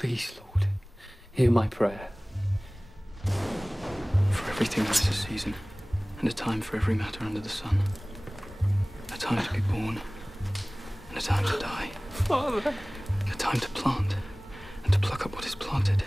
Please, Lord, hear my prayer. For everything there is a season, and a time for every matter under the sun. A time to be born, and a time to die. Father. A time to plant, and to pluck up what is planted.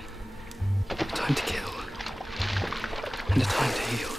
A time to kill, and a time to heal.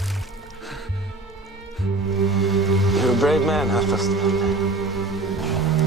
You're a brave man, Athelstan.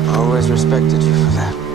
I always respected you for that.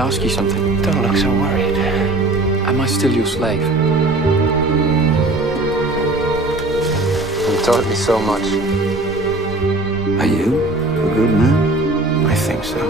Ask you something? Don't look so worried. Am I still your slave? You taught me so much. Are you a good man? I think so.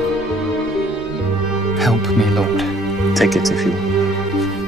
Help me, Lord. Take it if you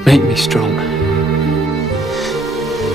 Make me strong.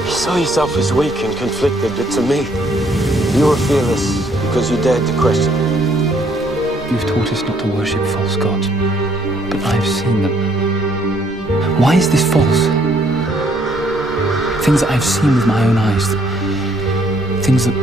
You saw yourself as weak and conflicted, but to me, you were fearless because you dared to question. You've taught us not to worship false gods, but I have seen them. Why is this false? Things that I've seen with my own eyes. Things that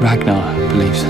Ragnar believes.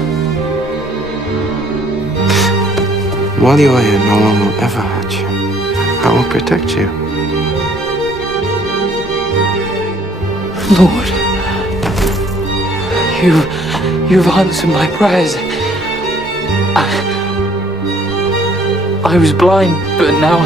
While you are here, no one will ever hurt you. I will protect you. Lord, you, you've answered my prayers. I was blind, but now,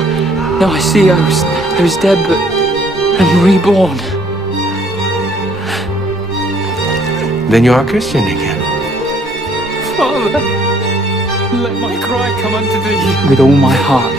now I see. I was, I was dead, but I'm reborn. Then you are Christian again. Father, let my cry come unto thee. With all my heart,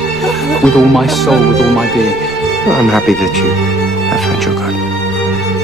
with all my soul, with all my being. Well, I'm happy that you have found your God.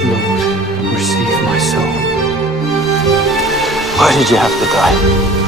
Lord, receive my soul. Why did you have to die?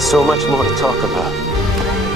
We so much more to talk about.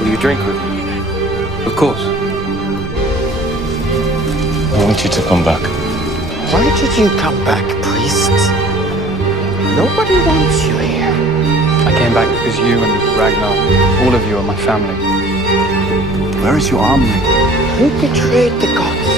Will you drink with me? Of course. I want you to come back. Why did you come back, priest? Nobody wants you here. I came back because you and Ragnar, all of you are my family. Where is your army? Who betrayed the gods?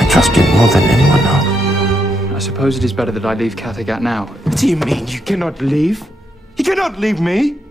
I trust you more than anyone else. I suppose it is better that I leave Kattegat now. What do you mean? You cannot leave? You cannot leave me!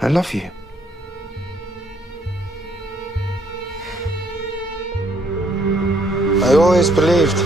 I love you. I always believed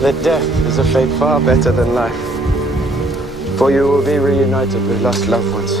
that death is a fate far better than life. For you will be reunited with lost loved ones.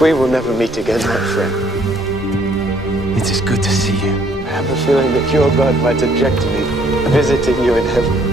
We will never meet again, my friend. It is good to see you. I have a feeling that your God might object to me visiting you in heaven.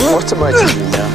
What am I to do now?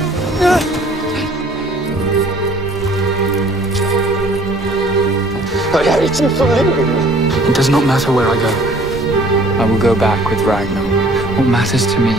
I hate you for leaving me. It does not matter where I go. I will go back with Ragnar. What matters to me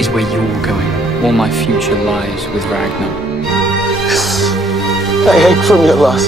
is where you're going. All my future lies with Ragnar. I ache from your loss.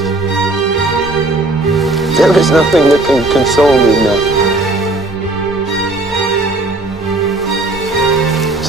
There is nothing that can console me now.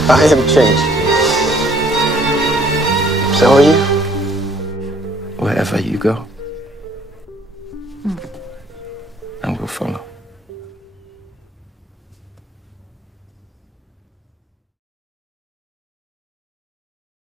I am changed. So are you? Wherever you go, hmm. I will follow.